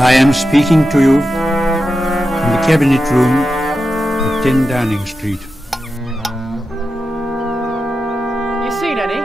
I am speaking to you from the cabinet room at 10 Downing Street. You seen any?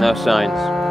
No signs.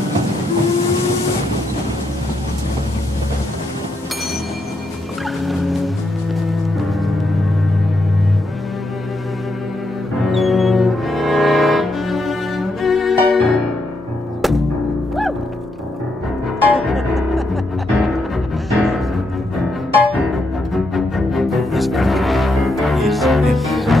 Es verdad. Es verdad.